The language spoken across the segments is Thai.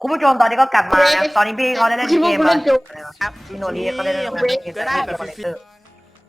คุณผู้ชมตอนนี้ก็กลับมานะครับ ตอนนี้พี่เขาได้เล่นคิดเกว่ามกูมาเล่นจุกครับพี่โนรีเขาได้เล่นเกมก็ได้แบบฟรี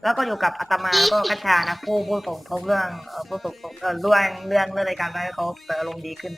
แล้วก็อยู่กับอาตมาก็คัชชานะผู้ผู้ส่งทบเรื่องเอ่อผู้ส่งทบเอ่อเรื่องเรื่องเรื่องรายการไปให้เขาเปิดอารมณ์ดีขึ้น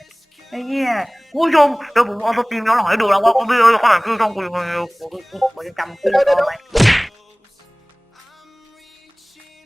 ไอ้เหี้ยคุณผู้ชมเดี๋ยวผมเอาสตรีมย้อนหลังให้ดูแล้วว่าเขาไม่รู้เขาอ่านชื่อช่องกูยังไงผมผมจะจำชื่อเขาไหม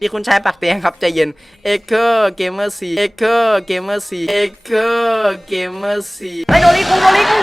ที่คุณชายปักเตียงครับใจเย็นเอเคอร์เกมเมอร์ซีเอเคอร์เกมเมอร์ซีเอเคอร์เกมเมอร์ซีไอ้ยโดริกูโดริกู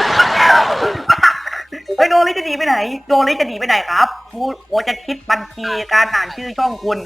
ไอ้ยโดริจะหนีไปไหน โดริจะหนีไปไหนครับกูผมจะคิดบัญชีการอ่านชื่อช่องคุณ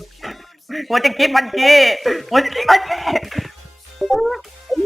ผมจะคิดบัญชีผมจะคิดบัญชี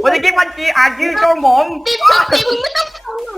ผมจะคิดบัญชีอ่านชื่อช่องผมติดสติมึงไม่ต้องฟังหนู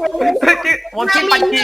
ผมคิดบัญชี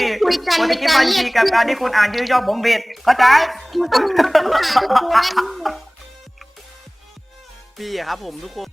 ผมจะคิดบัญชีกับการที่คุณอ่านชื่อช่องผมผิดเข้าใจ มึงต้องหากูนั่นพี่อะครับผมทุกคน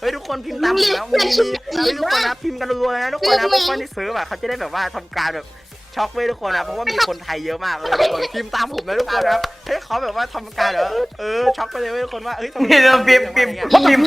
เฮ้ยทุกคนพิมพ์ตามผมแล้วมีเฮ้ยทุกคนนะพิมพ์กันรัวๆเลยนะทุกคนนะเพราะว่าในเซิร์ฟอะเขาจะได้แบบว่าทำการแบบช็อกเว้ยทุกคนนะเพราะว่ามีคนไทยเยอะมากเลยทุกคนพิมพ์ตามผมนะทุกคนนะให้เขาแบบว่าทำการแบบเออช็อกไปเลยเว้ยทุกคนว่าเฮ้ยทำไมนี่เราพิมพ์พิมพ์พิมพ์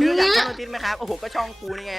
คืออยากช่องติดไหมครับ โอ้โห ก็ช่องกูนี่ไง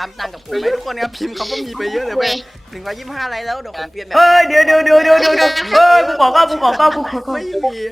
ตามตังค์กับผมไหมทุกคนนะครับพิมพ์เขาก็มีไปเยอะเลยเว้ยหนึ่งร้อยยี่สิบห้าไลค์แล้วเดี๋ยวผมเปลี่ยนแบบเฮ้ยเดี๋ยวเดี๋ยวเดี๋ยวเดี๋ยวเดี๋ยวเดี๋ยวเฮ้ยกูขอเข้ากูขอเข้ากูขอเข้าไม่มี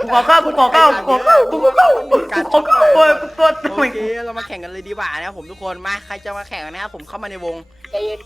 กูขอเข้ากูขอเข้ากูขอเข้ากูขอเข้ากูขอเข้าเฮ้ยกูตัวโอตัวเคเรามาแข่งกันเลยดีกว่านะครับผมทุกคนมาใครจะมาแข่งกันนะครับผมเข้ามาในวง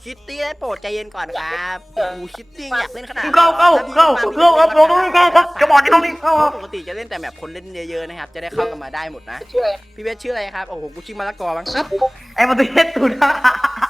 คิตตี้ได้โปรดใจเย็นก่อนครับโอ้โหคิตตี้อยากเล่นขนาดนั้นเข้าเข้าเข้าเข้าครับผมเข้าครับจะบอกที่ตรงนี้เข้าปกติจะเล่นแต่แบบคนเล่นเยอะๆนะครับจะได้เข้ากันมาได้หมดนะพี่เบสชื่ออะไรครับโอ้โหกูชื่อมะละกอบ้างไอ้มาตุเทสตุนะ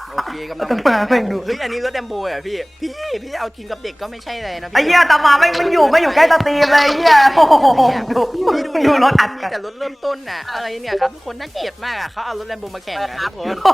โอ เคกำลังต้องมาแม่งดู เฮ้ยอันนี้รถแดมโบอะพี่ พี่พี่เอาจริงกับเด็กก็ไม่ใช่เลยนะพี่ไอ้เหี้ยตามมาไม่มันอยู่ไม่อยู่ใกล้สตรีมเลยไอ้เหี้ยโอ้โหดูพี่ดูดูรถอัดมีกันแต่รถเริ่มต้นน่ะอะไรเนี่ยครับทุกคนน่าเกลียดมากอะเขาเอารถแลมโบมาแข่งอะทุกคนโอ้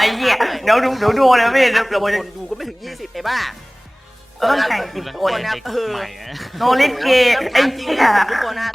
ไอ้เหี้ยเดี๋ยวดูเดี๋ยวดูเลยพี่เดี๋ยวเดี๋ยวผมจะคนดูก็ไม่ถึง 20ไอ้บ้า ต้องแข่งสิบคนนะเออ โนลิสเกไอ้จริงเหี้ยทุกคนนะ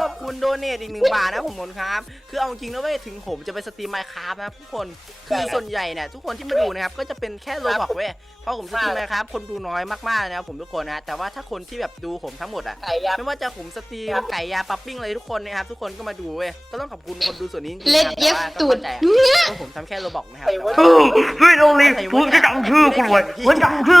ขอบคุณโดเนทอีกหนึ่งบาทนะผมมนครับ คือเอาจริงนะเว้ยถึงผมจะไปสตรีมไมค์ครับนะทุกคนคือส่วนใหญ่เนี่ยทุกคนที่มาดูนะครับก็จะเป็นแค่โลบอกเว้ยเพราะผมสตรีมไมค์ครับคนดูน้อยมากๆนะครับผมทุกคนนะแต่ว่าถ้าคนที่แบบดูผมทั้งหมดอะไม่ว่าจะผมสตรีมไก่ยาปั๊บปิ้งอะไรทุกคนนะครับทุกคนก็มาดูเว้ยก็ต้องขอบคุณคนดูส่วนนี้จริงๆเล็ดนะเย็บแต่ว่าก็ตูดเข้าใจอะว่าผมทำแค่โลบอกนะครับแต่ว่า เฮ้ยเฮ้ยโนลิสคุณจะจำชื่อคุณไว้คุณจำชื่อ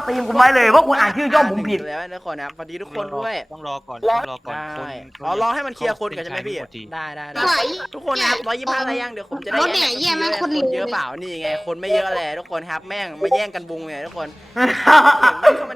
สตรีมคุณไว้เลยว่าคุณอ่านชื่อย่อผมผิด แล้วนะทุกคนนะสวัสดีทุกคนด้วย ต้องรอก่อนต้องรอก่อนได้คนอ๋อรอให้มันเคลียร์คนก่อนใช่ไหมพี่ ได้ได้ได้ไหวทุกคนนะครับร้อยยี่สิบห้าอะไรยังเดี๋ยวผมจะได้รถเนี่ยแย่มากคนเยอะเปล่านี่ไงคนไม่เยอะแหละทุกคนครับแม่งมาแย่งกันบุงเลยทุกคน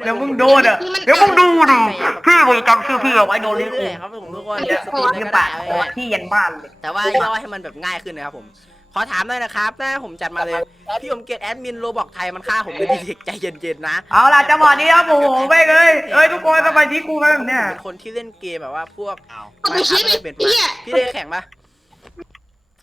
เดี๋ยวมึงโดนอะเดี๋ยวมึงดูดิพี่ผมจำชื่อพี่เอาไว้โนลิสเรื่อยๆครับผมทุกคนเดี๋ยวสตรีมพี่ก็ปาได้ดพี่ยันบ้านเลยแต่ว่าย่อให้มันแบบง่ายขึ้นนะครับผม ขอถามหน่อยนะครับถ้าผมจัดมาเลย พี่ผมเกตแอดมินโรบอกไทยมันฆ่าผมเลยดีเด็กใจเย็นๆนะเอาล่ะจังหวะนี้ครับโอ้โหไม่เลยเอ้ยทุกคนทำไมที่กูมาแบบเนี้ยเป็นคนที่เล่นเกมแบบว่าพวกอ้าวเอาไปชี้ไปเป็นเหี้ยพี่ได้แข่งปะ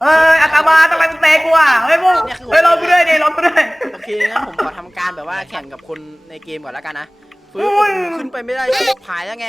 เอ้ยอาตมาทำไมมึงเตะกูอะเฮ้ยพวกเฮ้ยเรากูด้วยดิเรากูด้วยโอเคงั้นผมขอทำการแบบว่าแข่งกับคนในเกมก่อนแล้วกันนะฟื้โอ้ยนขึ้นไปไม่ได้ชิบหายแล้วไง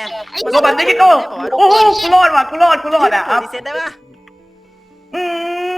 โรบันดิจิตอลโอ้โหกูรอดว่ะกูรอดกูรอดอะครับรีเซ็ตได้ปะอืม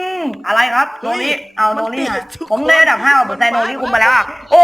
อะไรครับโนริเอาโนริอะผมได้อันดับห้าผมแซงโนริคุมไปแล้วอะโอ้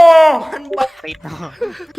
มันบ้าติด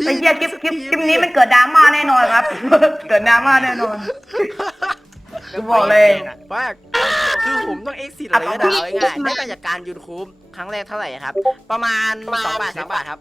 ไอ้เหี้ยคลิปคลิปคลิปนี้มันเกิดดราม่าแน่นอนครับ เกิดดราม่าแน่นอนกูบอกเลยว่าคือผมต้องเอ็กซิสอะไรก็ได้เอาง่ายๆได้การจัดการยูทูบครั้งแรกเท่าไหร่ครับ ประมาณสองบาทสามบาทครับ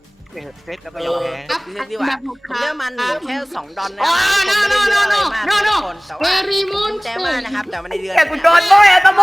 เซตแล้วก็ยอมแพ้ครับรีเซ็ตดีกว่าแบบหกผคมรั้งเลือกมันแค่สองดอลนะอ๋อคนไม่ได้เยอะอะไรมาก no, no, no, ทุกคนแต่เวว่ารีมอนแจ้งมากนะครับ แต่มันในเดือนแกกูจอนบ่อยอะตะโบ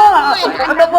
อะตะโบ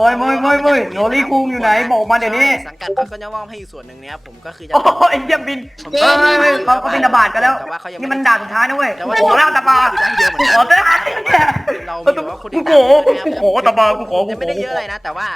มอยมอยมอยมอยโนริคุงอยู่ไหนบอกมาเดี๋ยวนี้สังกัดเขาก็จะว่างให้อยู่ส่วนหนึ่งนะครับผมก็คือจะ โอ้ยเยี่ยมบินเฮ้ยเขาเขาบินระบาดกันแล้ว แต่ว่าเขายังนี่มันด่านสุดท้ายนะเว้ยแต่ว่าขอแล้วตะบาได้เยอะเหมือนขกัอนเถอะเนี่ยเรากูมีแบบว่าคนขอกูขอตะบากูขอกูยังขไม่อได้เยอะอะไรนะ แต่ว่า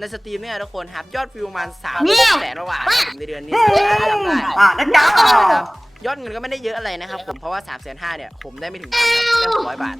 ในสตรีมเนี่ยทุกคนครับยอดวิวประมาณสามแสนกว่าผมในเดือนนี้ทำได้อะแล้วจ้าครับยอดเงินก็ไม่ได้เยอะอะไรนะครับผมเพราะว่า3ามแสนห้าเนี่ยผมได้ไม่ถึงพันครับได้หกร้อยบาท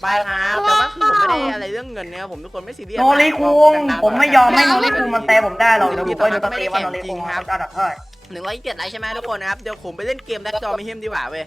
ไปครับแต่ว่าคือผมไม่ได้อะไรเรื่องเงินเนี่ยผมทุกคนไม่ซีเรียสโนริคุงผมไม่ยอมให้โนริคุงมันเตะผมได้หรอกเดี๋ยวผมไปดูสตรีมว่าโนริคุงครับอันดับเท่าไหร่ หนึ่งร้อยยี่สิบไลค์ใช่ไหมทุกคนนะครับ เดี๋ยวผมไปเล่นเกมแบ็กดอไม่เฮมดีกว่าเว้ย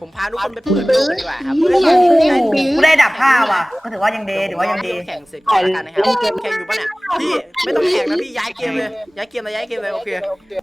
ผมพาทุกคนไปเปิดโลกกันดีกว่าครับเพื่อโอ้ที่โหกูได้ดับผ้าว่ะก็ถือว่ายังดีถือว่ายังดีแข่งเสร็จก่อนละกันนะครับเกมแข่งอยู่ปะเนี่ยพี่ไม่ต้องแข่งนะพี่ย้ายเกมเลย ย้ายเกมเลยย้ายเกมเลยโอเค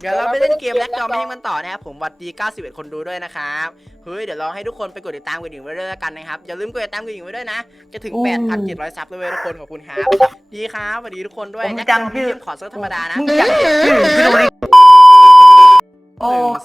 เดี๋ยวเราไปเล่นเกมแบ็กดอไม่เฮมกันต่อนะครับ ผมวัดดี 91 คนดูด้วยนะครับเฮ้ยเดี๋ยวเราให้ทุกคนไปกดติดตามกันหญิงไว้ด้วยแล้วกันนะครับอย่าลืมกดติดตามกันหญิงไว้ด้วยนะ จะถึง 8,700ซับเลยเว้ยทุกคนขอบคุณครับ ดีครับสวัสดีทุกคนด้วยผมแบ็คจำชื่อขอเซิร์ฟธรรมดานะมึงอยากชื่อพี่ดูดิโอ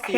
เค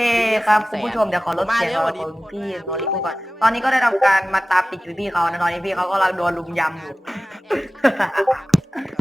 ครับคุณผู้ชมเดี๋ยวขอลดเสียงของพี่โนริคุก่อน ตอนนี้ก็ได้ทำการมาตามติดอยู่พี่เขานะตอนนี้พี่เขากำลังโดนลุมยำอยู่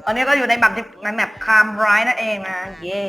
ตอนนี้ก็อยู่ในแบบที่ในแมปคามไรนั่นเองนะเย่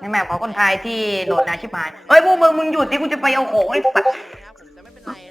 ในแมปของคนไทยที่โหลดนะชิบหายเฮ้ยพวกมึงมึงหยุดที่กูจะไปเอาของไอ้สัตว์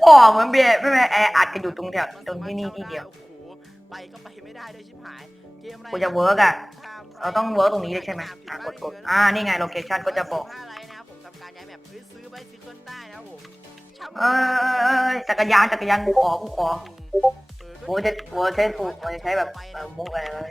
อ๋อเหมือนเบียร์ไม่เป็นแอร์อัดกันอยู่ตรงแถวตรงที่นี่ที่เดียวโอ้โหไปก็ไปไม่ได้ด้วยชิบหายเกมอะไรกูจะเวิร์กอะ เราต้องเวิร์กตรงนี้เลยใช่ไหมอะกดกดอ่า นี่ไงโลเคชั่นก็จะบอก ย้ายแบบเฮ้ยซื้อไบซิเคิลได้นะครับผมช่ำเอ้ยจักรยานจักรยานกูขอกูขอเออกูจะกูจะใช้กูกูจะใช้แบบเอ่อมุกอะไรนะ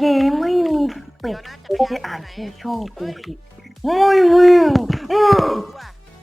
เกมไม่มีปิดไม่ใช่อ่านชื่อช่องกูผิดไม่มีอืม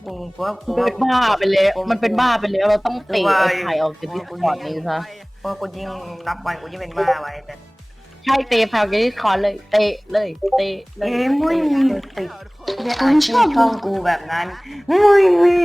กูกูว่ากูมันว่าเป็นบ้าไปแล้ว มันเป็นบ้าไปแล้ว เราต้องเตะว่าไอ้ไข่ออกจากดิสคอร์ดนี้ซะเพราะกูยิ่งรับวันกูยิ่งเป็นบ้าไว้แต่ ใช่เตะพาวจากดิสคอร์ดเลย เตะเลย เตะเลเกยมไม่มีปิดไม่ได้อ่านชื่อช่องกูแบบนั้นไม่มี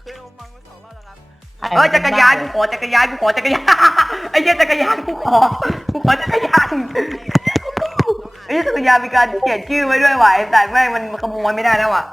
เคยเอามังมาสองรอบแล้วครับเออจักรยานกูขอจักรยานกูขอจักรยานไอ้เหี้ยจักรยานกูขอกูขอจักรยานไอ้เหี้ยจักรยานมีการเขียนชื่อไว้ด้วยว่ะไอ้แต่แม่งมันขโมยไม่ได้แล้วว่ะ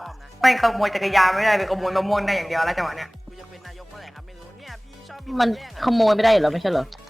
ไม่ขโมยจักรยานไม่ได้ไปขโมยมะม่วงได้อย่างเดียวแล้วจังหวะเนี้ยกูจะเป็นนายกเมื่อไหร่ครับไม่รู้เนี่ยพี่ชอบมันขโมยไม่ได้เหรอไม่ใช่เหรอเนี่ยตังค์ว่ะ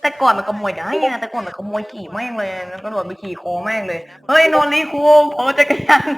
แต่ก่อนมันขโมยได้ยังไงแต่ก่อนมันขโมยขี่แม่งเลยแล้วก็โดดไปขี่คอแม่งเลย เฮ้ยโนรีคูขอจักรยาน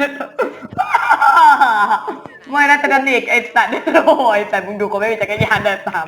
ไม่นะจะดันอีกไอ้สัตว์โอ้ยแต่มึงดูกูไม่มีจักรยานเดินตาม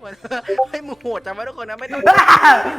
เหรอทุกคนเฮ้ยมึงโหดจังวะทุกคนนะไม่ต้อง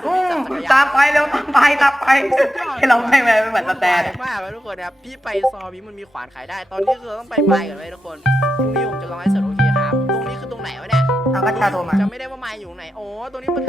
อืมตามไปเร็วตามไปตามไปให้เราไม่ไม่เหมือนสแตน มากเลยทุกคนนะครับพี่ไปซอนี้มันมีขวานขายได้ ตอนนี้คือเราต้องไปไม้กันเลยทุกคนพรุ่งนี้ผมจะลองไลฟ์สด เนี่ยเอากัญชาโทรมาจำไม่ได้ว่าไม้อยู่ตรงไหน โอ้ตรงนี้มัน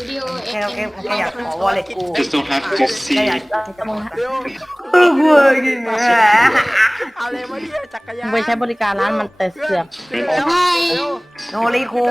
วิดีโอโอเอเคงโอเคโอเคอยากขอวอลเล็ตกู Just don't have to see ได้อยากจะมึงเร็วเออเว้ยกินแหมเอาเลยมาเนี่ยจักรยานมึงไปใช้บริการร้านมันแต่เสือกถึงแล้วใช่เร็วโนรีคู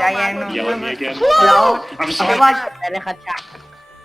ใจเย็น Yell at me again. เดี๋ยว I'm เอาไป sorry. ว่าแต่ได้คัดฉาก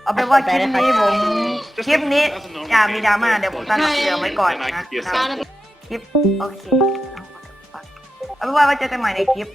เอาไปนว่าคลิปนี้ผมคลิปนี้อย่ามีดราม่าเดี๋ยวผมตั้งเตือนไว้ก่อนนะ การคลิปโอเคเอาเป็นว่าไว้เจอกันใหม่ในคลิป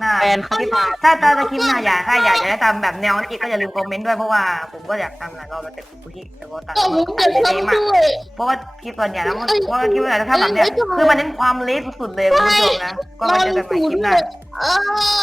หน้าแฟนเขาคลิปถ้าถ้าถ้าคลิปหน้าอยากถ้าอยากจะได้ทำแบบแนวนั้นอีกก็อย่าลืมคอมเมนต์ด้วยเพราะว่าผมก็อยากทำหลายรอบแล้วแต่กูที่แต่ว่าตัดก็ผมเกิดเละทำมากด้วย เพราะว่าคลิปส่วนใหญ่แล้วมันเพราะว่าคลิปส่วนใหญ่ถ้าแบบเนี้ยคือมันเน้นความเละสุดๆเลยคุณผู้ชมนะก็ไว้เจอกันใหม่คลิปหน้าเอ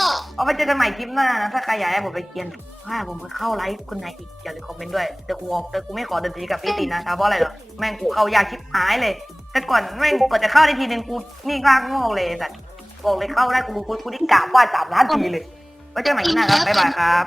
อเอาไว้เจอกันใหม่คลิปหน้านะถ้าใครอยากให้ผมไปเกียนถ้าผมไปเข้าไลฟ์คนไหนอีกอย่าลืมคอมเมนต์ด้วยแต่กูบอกแต่กูไม่ขอดนตรีกับพี่ตินะเพราะอะไรหรอแม่งกูเข้ายากชิบหายเลยแต่ก่อนแม่งกว่าจะเข้าได้ทีนึงกูนี่กล้างโง่เลยสัตว์ บอกเลยเข้าได้กูกูกูได้กราบไหว่าสามล้านทีเลยไว้เจอกันใหม่คลิปหน้าครับบ๊ายบายครับ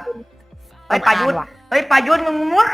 เฮ้ยปายุทธเฮ้ยปายุทธมึงมั่ว